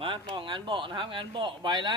มาต่องานเบาะนะครับ งานเบาะใบละ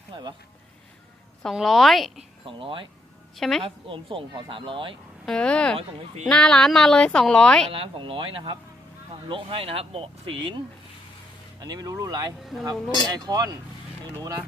เท่าไหร่วะสองร้อยสองร้อยใช่ไหมถ้าผมส่งขอสามร้อยเออ ร้อยส่งให้ฟรีหน้าร้านมาเลยสองร้อยหน้าร้านสองร้อยนะครับโละให้นะครับเบาะศีลอันนี้ไม่รู้รุ่นอะไรนะครับไอคอนไม่รู้นะ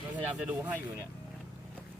เราพยายามจะดูให้อยู่เนี่ย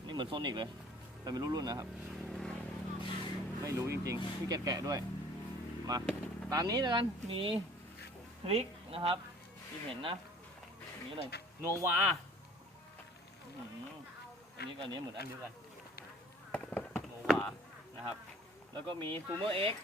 นี่เหมือนโซนิกเลย แต่ไม่รู้รุ่นนะครับ ไม่รู้จริงๆพี่แกะๆด้วย มา ตามนี้แล้วกัน มีคลิกนะครับ ที่เห็นนะอันนี้เลยโนวาอันนี้กับอันนี้เหมือนอันเดียวกันโนวานะครับ แล้วก็มีซูเมอร์เอ็ก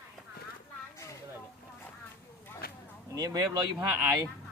อันนี้เวฟร้อยยี่ห้าไอ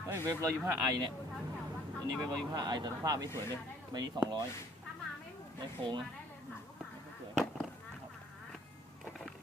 เฮ้ยเวฟร้อยยี่ห้าไอเนี่ยอันนี้เวฟร้อยยี่ห้าไอแต่สภาพไม่สวยเลยใบนี้สองร้อยได้โค้งนะไม่สวยครับ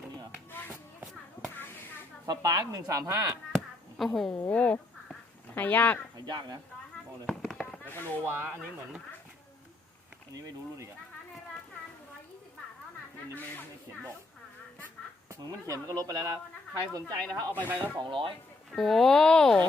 นี่เหรอสปาร์คหนึ่งสามห้า โอ้โห หายาก หายากนะบอกเลย แล้วก็โนวา อันนี้เหมือน อันนี้ไม่รู้รุ่นอีกอะอันนี้ไม่ไม่เขียนบอกมึงไม่เขียนมันก็ลบไปแล้วนะ ใครสนใจนะครับ เอาไปไปละสองร้อยโอ้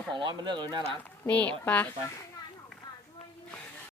สองร้อยมันเลือกเลยน่ารักนี่200ไปไป